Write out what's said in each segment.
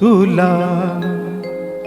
तुला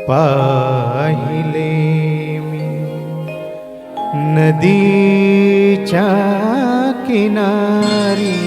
पाहिले मी नदीच्या किनारी.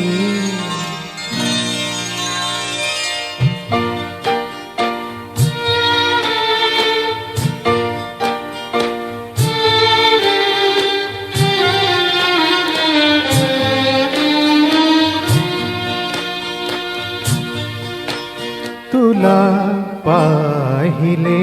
तुला पाहिले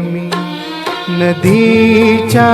मी. नदीच्या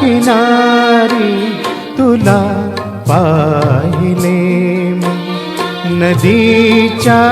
किनारी तुला पाहिले मी. नदीच्या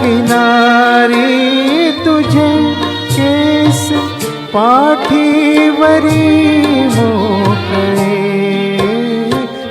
किनारी तुझे केस पाठीवरी मोकळे.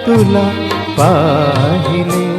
तुला पाहिले.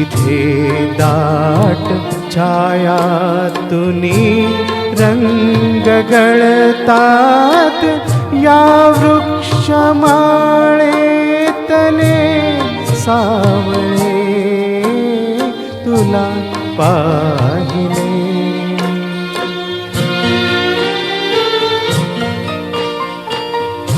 इथे दाट छाया तुनी रंग गळतात या वृक्षमाळे तने सावळे तुला पा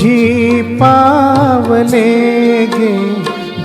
तुझी पावले गे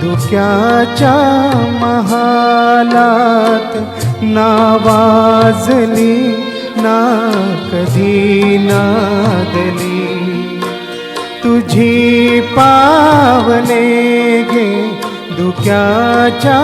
धुक्याच्या महालात. नावाजली ना कधी नादली. तुझी पावले गे धुक्याच्या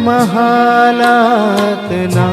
महालात. ना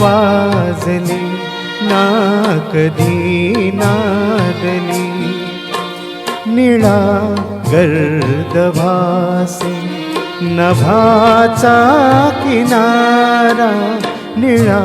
वाजली ना कधी ना निळा गर्दभासे नभाचा किनारा निळा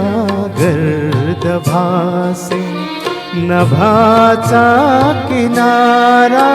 गर्दभासे नभाचा किनारा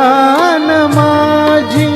न माझी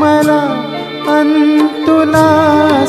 मला अंतुला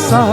सा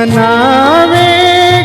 मनावे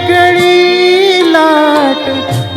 गळी लाट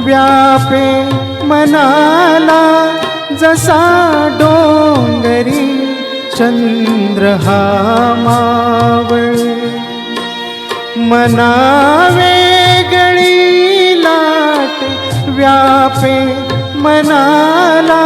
व्यापे मनाला जसा डोंगरी चंद्र हा मावळ. मनावे गळी लाट व्यापे मनाला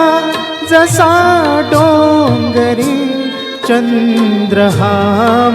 जसा डोंगरी चंद्र हा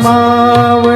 माव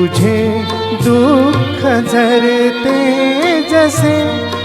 तुझे दुःख झरते जसे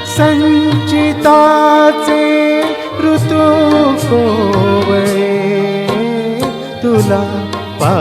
संचिताचे ऋतू कोवळे. तुला पा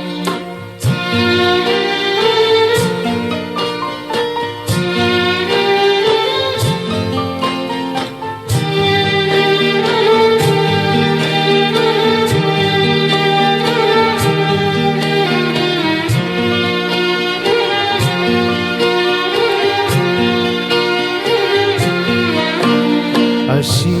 कशी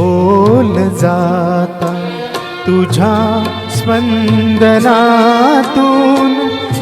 ओल जाता तुझ्या स्पंदनातून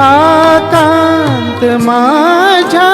आकांत माझ्या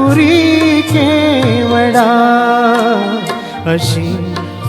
उरी केवडा अशी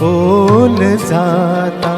ओल जाता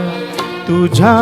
तुझ्या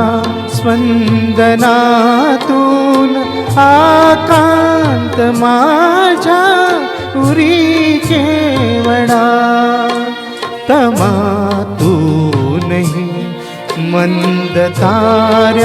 स्पंदनातून आकांत माझ्या उरी केवडा तमा तू तमातूनही मंद ताऱ्याप्रमाणे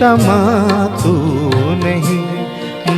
तमातूनही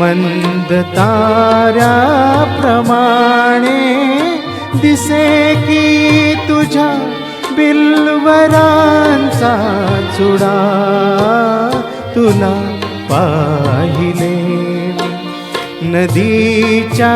मंद ताऱ्याप्रमाणे दिसे की तुझ्या बिल्वरांचा चुडा तुला पाहिले. नदीच्या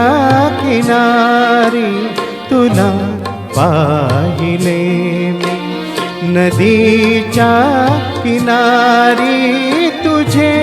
किनारी तुला पाहिले मी. नदीच्या किनारी तुझे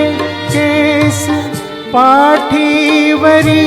केस पाठीवरी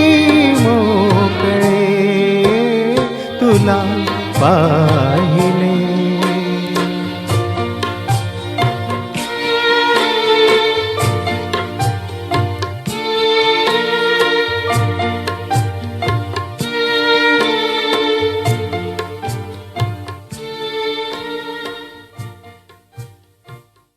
मोकळे. तुला पाहिले